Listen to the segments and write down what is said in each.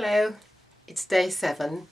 Hello, it's day seven.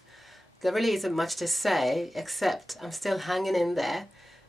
There really isn't much to say except I'm still hanging in there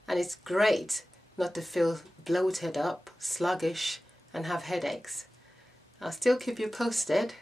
and it's great not to feel bloated up, sluggish and have headaches. I'll still keep you posted